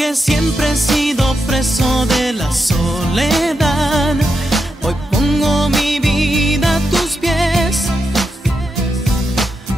Aunque siempre he sido preso de la soledad, hoy pongo mi vida a tus pies.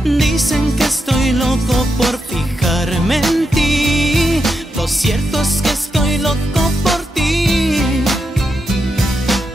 Dicen que estoy loco por fijarme en ti. Lo cierto es que estoy loco por ti.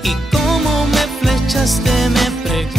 Y como me flechaste, me pregunto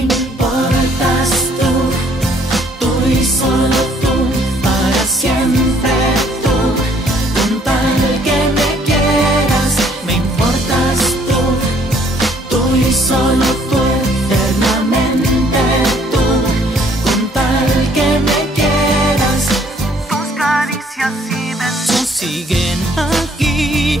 siguen aquí.